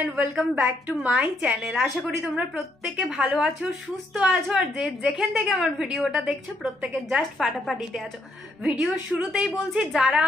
And welcome back to my channel আশা করি তোমরা প্রত্যেকে ভালো আছো, সুস্থ আছো, আর যে যেখান থেকে আমার ভিডিওটা দেখছ, প্রত্যেকে জাস্ট ফাটাফাটিতে আছো। ভিডিও শুরুতেই বলছি, যারা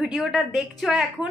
ভিডিওটা দেখছ এখন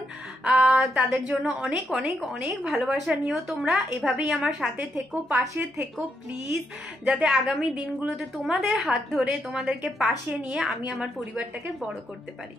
তাদের জন্য অনেক অনেক অনেক ভালোবাসা নিও তোমরা। এভাবেই আমার সাথে থেকো, পাশে থেকো প্লিজ যাতে আগামী দিনগুলোতে তোমাদের হাত ধরে তোমাদেরকে পাশে নিয়ে আমি আমার পরিবারটাকে বড় করতে পারি।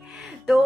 তো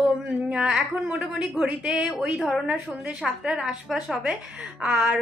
এখন মোটামুটি ঘড়িতে ওই ধরনের সন্ধ্যে সাতটার আশপাশ হবে। আর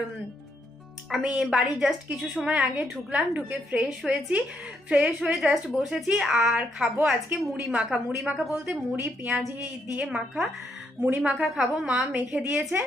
আমি বাড়ি জাস্ট কিছু সময় আগে ঢুকলাম, ঢুকে ফ্রেশ হয়েছি। ফ্রেশ হয়ে জাস্ট বসেছি। আর খাব আজকে মুড়ি মাখা। মুড়ি মাখা বলতে মুড়ি, পেঁয়াজি দিয়ে মাখা। মুড়ি মাখা খাব, মা মেখে দিয়েছে।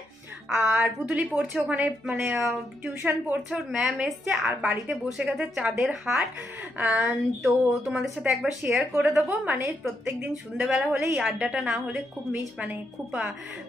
আর পুতুলি পড়ছে ওখানে মানে টিউশন পড়ছে, ওর ম্যাম এসছে, আর বাড়িতে বসে গেছে চাঁদের হাট। তো তোমাদের সাথে একবার শেয়ার করে দেবো মানে প্রত্যেক দিন সন্ধ্যেবেলা হলে এই আড্ডাটা না হলে খুব মিস মানে খুব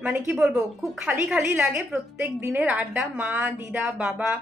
মানে কি বলব, খুব খালি খালি লাগে প্রত্যেক দিনের আড্ডা, মা, দিদা, বাবা,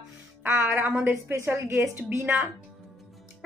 আর আমাদের স্পেশাল গেস্ট বিনা।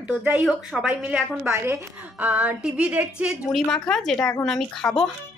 তো যাই হোক, সবাই মিলে এখন বাইরে টিভি দেখছে মুড়ি মাখা, যেটা এখন আমি খাব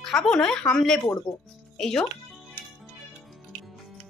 খাব নয়, হামলে পড়ব। এই যো।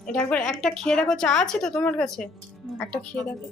এটা একবার একটা খেয়ে দেখো, চা আছে তো তোমার কাছে? একটা খেয়ে দেখো।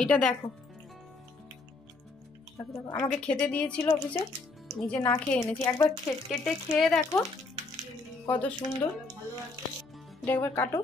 এইটা দেখো। দেখো আমাকে খেতে দিয়েছিল অফিসে, নিজে না খেয়ে এনেছি। একবার কেটে খেয়ে দেখো, কত সুন্দর। এটা একবার কাটো।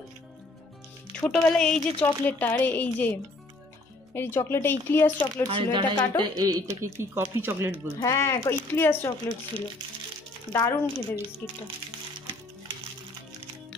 ছোটবেলায় এই যে চকলেটটা, আরে এই যে এই চকলেটটা ইক্লিয়াস চকলেট ছিল এটা কাটো। এটা- এটাকে কি কফি চকলেট বলব হ্যাঁ ইক্লিয়াস চকলেট ছিল। দারুণ খেতে বিস্কিটটা।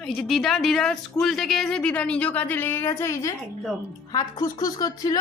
এই যে দিদা দিদা স্কুল থেকে এসে দিদা নিজ কাজে লেগে গেছে এই যে একদম। হাত খুসখুস করছিল।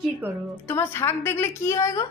কি করব? তোমার শাক দেখলে কি হয় গো?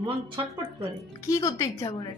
মন ছটপট করে। কি করতে ইচ্ছা করে?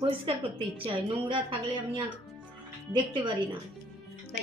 পরিষ্কার করতে ইচ্ছা হয়। নোংরা থাকলে আমি আর দেখতে পারি না।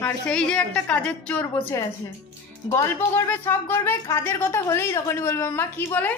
আর সেই যে একটা কাজের চোর বসে আছে। গল্প করবে সব করবে কাজের কথা হলেই তখনই বলবে। মা কি বলে?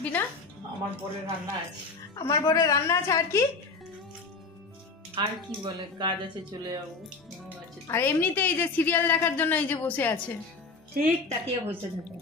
বিনা? আমার পরে রান্না আছে। আমার বড় রান্না আছে আর কি? আর কি বলে? কাজ আছে চলে যাব। আর এমনিতে এই যে সিরিয়াল দেখার জন্য এই যে বসে আছে। ঠিক তাকিয়ে বসে থাকে।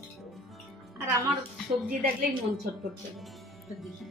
আর আমার সবজি দেখলেই মন ছটপট করে এটা দেখি।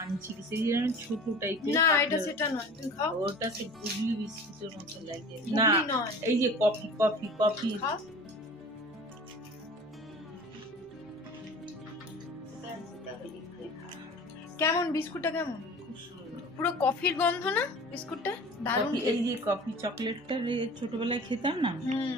আনছি কি? সেই যেন ছোট টাইপের না এটা সেটা নয়। তুমি খাও। ওটা সে গুগলি বিস্কুটের মতো লাগে। না এই যে কফি কফি কফি। কেমন বিস্কুটটা কেমন? পুরো কফির গন্ধ না বিস্কুটটা? দারুণ এই যে কফি চকলেটটা ছোটবেলায় খেতাম না? হুম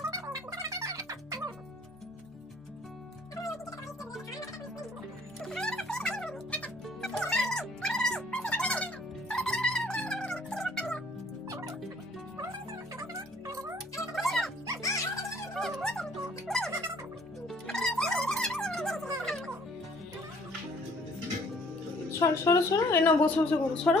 সরো সরো সরো এ না বসে বসে করো সরো।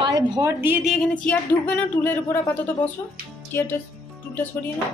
পায়ে ভর দিয়ে দিয়ে এখানে চেয়ার ঢুকবে না টুলের উপর আপাতত বসো। চেয়ারটা টুলটা সরিয়ে না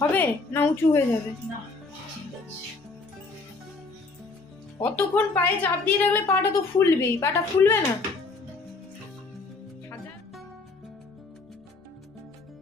হবে? না উঁচু হয়ে যাবে? না। অতক্ষণ পায়ে চাপ দিয়ে রাখলে পাটা তো ফুলবেই পাটা ফুলবে না।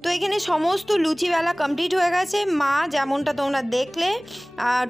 তো এখানে সমস্ত লুচিবেলা কমপ্লিট হয়ে গেছে। মা যেমনটা তোমরা দেখলে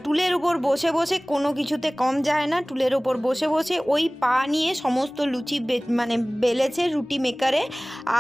টুলের উপর বসে বসে কোনো কিছুতে কম যায় না, টুলের উপর বসে বসে ওই পা নিয়ে সমস্ত লুচি মানে বেলেছে রুটি মেকারে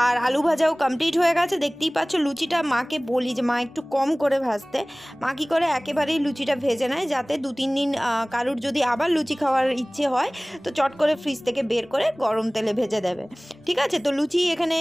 আর আলু ভাজাও কমপ্লিট হয়ে গেছে। দেখতেই পাচ্ছ লুচিটা মাকে বলি যে, মা, একটু কম করে ভাজতে। মা কী করে, একেবারেই লুচিটা ভেজে নেয় যাতে দু তিন দিন কারুর যদি আবার লুচি খাওয়ার ইচ্ছে হয়, তো চট করে ফ্রিজ থেকে বের করে গরম তেলে ভেজে দেবে। ঠিক আছে? তো লুচি এখানে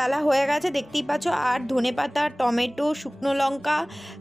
বেলা হয়ে গেছে। দেখতেই পাচ্ছ আর ধনে পাতা টমেটো, শুকনো লঙ্কা,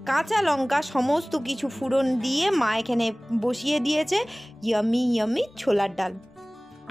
কাঁচা লঙ্কা সমস্ত কিছু ফুরন দিয়ে মা এখানে বসিয়ে দিয়েছে ইয়ামি ইয়ামি ছোলার ডাল।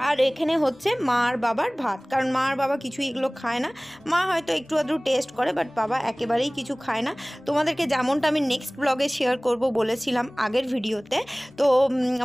আর এখানে হচ্ছে মা আর বাবার ভাত। কারণ মা আর বাবা কিছুই এগুলো খায় না। মা হয়তো একটু আধটু টেস্ট করে বাট বাবা একেবারেই কিছু খায় না। তোমাদেরকে যেমনটা আমি নেক্সট ব্লগে শেয়ার করব বলেছিলাম আগের ভিডিওতে তো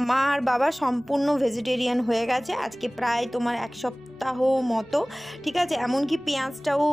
মা আর বাবা সম্পূর্ণ ভেজিটেরিয়ান হয়ে গেছে। আজকে প্রায় তোমার এক সপ্তাহ মতো, ঠিক আছে? এমনকি পেঁয়াজটাও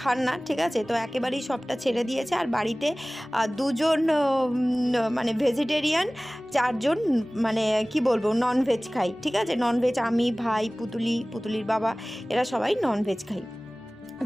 খান না, ঠিক আছে? তো একেবারেই সবটা ছেড়ে দিয়েছে। আর বাড়িতে দুজন মানে ভেজিটেরিয়ান চারজন মানে কি বলব নন ভেজ খাই, ঠিক আছে? নন ভেজ আমি, ভাই, পুতুলি, পুতুলির বাবা, এরা সবাই নন ভেজ খাই।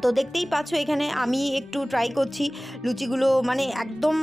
তো দেখতেই পাচ্ছ এখানে আমি একটু ট্রাই করছি লুচিগুলো মানে একদম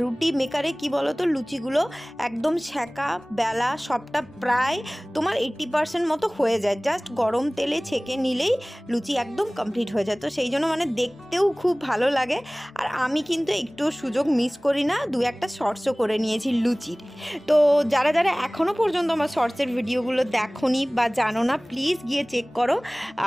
রুটি মেকারে কি বলো তো লুচিগুলো একদম ছ্যাঁকা বেলা, সবটা প্রায় তোমার এইট্টি পার্সেন্ট মতো হয়ে যায়। জাস্ট গরম তেলে ছেঁকে নিলেই লুচি একদম কমপ্লিট হয়ে যায়। তো সেই জন্য মানে দেখতেও খুব ভালো লাগে। আর আমি কিন্তু একটু সুযোগ মিস করি না, দু একটা শর্টসও করে নিয়েছি লুচির। তো যারা যারা এখনও পর্যন্ত আমার শর্টসের ভিডিওগুলো দেখোনি বা জানো না প্লিজ গিয়ে চেক করো।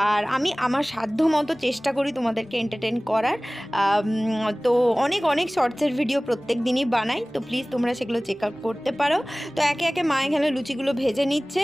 আর আমি আমার সাধ্য মতো চেষ্টা করি তোমাদেরকে এন্টারটেন করার। তো অনেক অনেক শর্টসের ভিডিও প্রত্যেক দিনই বানাই। তো প্লিজ তোমরা সেগুলো চেক করতে পারো। তো একে একে মা এখানে লুচিগুলো ভেজে নিচ্ছে।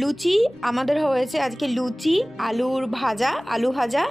লুচি, আমাদের হয়েছে আজকে লুচি, আলুর ভাজা, আলু ভাজা,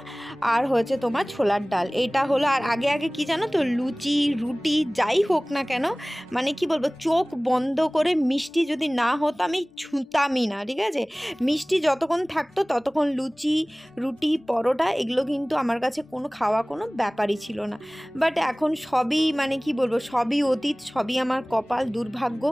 আর হয়েছে তোমার ছোলার ডাল। এটা হলো, আর আগে আগে কি জানো তো, লুচি, রুটি, যাই হোক না কেন মানে কি বলব, চোখ বন্ধ করে মিষ্টি যদি না হতো, আমি ছুঁতামই না, ঠিক আছে? মিষ্টি যতক্ষণ থাকতো, ততক্ষণ লুচি, রুটি, পরোটা, এগুলো কিন্তু আমার কাছে কোনো খাওয়া কোনো ব্যাপারই ছিল না। বাট এখন সবই মানে কি বলব, সবই অতীত, সবই আমার কপাল দুর্ভাগ্য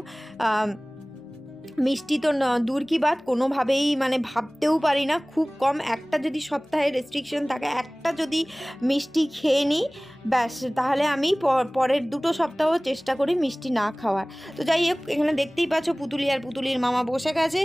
মিষ্টি তো দূর কি বাদ কোনোভাবেই মানে ভাবতেও পারি না। খুব কম একটা যদি সপ্তাহে রেস্ট্রিকশন থাকে, একটা যদি মিষ্টি খেয়ে নিই ব্যাস, তাহলে আমি পরের দুটো সপ্তাহ চেষ্টা করি মিষ্টি না খাওয়ার। তো যাই হোক, এখানে দেখতেই পাচ্ছ পুতুলি আর পুতুলির মামা বসে গেছে।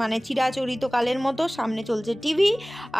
মানে চিরাচরিত কালের মতো সামনে চলছে টিভি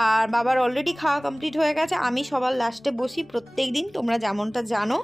আর বাবার অলরেডি খাওয়া কমপ্লিট হয়ে গেছে। আমি সবার লাস্টে বসি প্রত্যেক দিন, তোমরা যেমনটা জানো।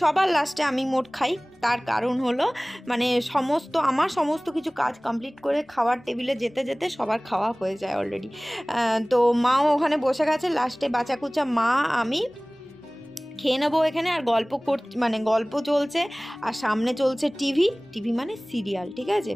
সবার লাস্টে আমি মোট খাই। তার কারণ হলো মানে সমস্ত, আমার সমস্ত কিছু কাজ কমপ্লিট করে খাওয়ার টেবিলে যেতে যেতে সবার খাওয়া হয়ে যায় অলরেডি তো মাও ওখানে বসে গেছে। লাস্টে বাঁচাকুচা মা, আমি খেয়ে নেব এখানে, আর গল্প কর মানে গল্প চলছে, আর সামনে চলছে টিভি টিভি মানে সিরিয়াল, ঠিক আছে?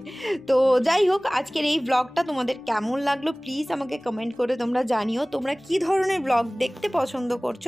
তো যাই হোক, আজকের এই ব্লগটা তোমাদের কেমন লাগল প্লিজ আমাকে কমেন্ট করে তোমরা জানিও। তোমরা কি ধরনের ব্লগ দেখতে পছন্দ করছ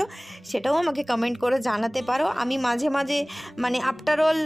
সেটাও আমাকে কমেন্ট করে জানাতে পারো। আমি মাঝে মাঝে মানে আফটার অল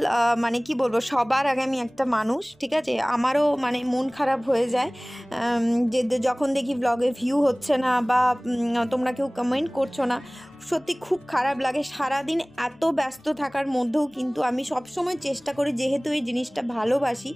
মানে কি বলব, সবার আগে আমি একটা মানুষ, ঠিক আছে? আমারও মানে মন খারাপ হয়ে যায় যে যখন দেখি ব্লগে ভিউ হচ্ছে না বা তোমরা কেউ কমেন্ট করছ না, সত্যি খুব খারাপ লাগে। সারাদিন এত ব্যস্ত থাকার মধ্যেও কিন্তু আমি সবসময় চেষ্টা করি, যেহেতু এই জিনিসটা ভালোবাসি,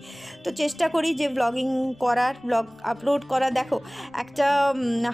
তো চেষ্টা করি যে ব্লগিং করার ব্লগ আপলোড করা। দেখো, একটা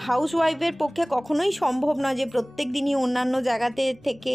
হাউস ওয়াইফের পক্ষে কখনোই সম্ভব নয় যে প্রত্যেক দিনই অন্যান্য জায়গাতে থেকে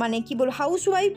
মানে কি বল হাউস ওয়াইফ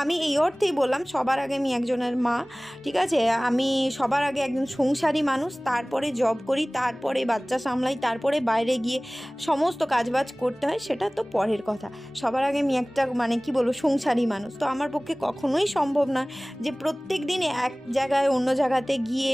আমি এই অর্থেই বললাম, সবার আগে আমি একজনের মা, ঠিক আছে? আমি সবার আগে একজন সংসারী মানুষ, তারপরে জব করি, তারপরে বাচ্চা সামলাই, তারপরে বাইরে গিয়ে সমস্ত কাজবাজ করতে হয়, সেটা তো পরের কথা। সবার আগে আমি একটা মানে কি বলব, সংসারী মানুষ। তো আমার পক্ষে কখনোই সম্ভব না যে প্রত্যেক দিন এক জায়গায় অন্য জায়গাতে গিয়ে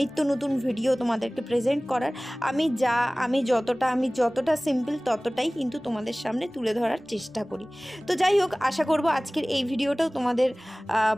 নিত্য নতুন ভিডিও তোমাদেরকে প্রেজেন্ট করার। আমি যা, আমি যতটা আমি যতটা সিম্পল ততটাই কিন্তু তোমাদের সামনে তুলে ধরার চেষ্টা করি। তো যাই হোক, আশা করব আজকের এই ভিডিওটাও তোমাদের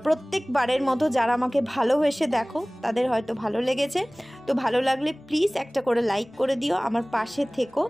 প্রত্যেকবারের মতো যারা আমাকে ভালোবেসে দেখো, তাদের হয়তো ভালো লেগেছে। তো ভালো লাগলে প্লিজ একটা করে লাইক করে দিও। আমার পাশে থেকো।